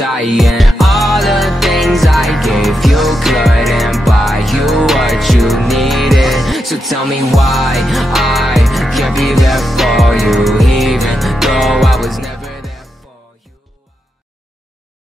dying. All the things I gave you couldn't buy you what you needed. So tell me why I can't be there for you.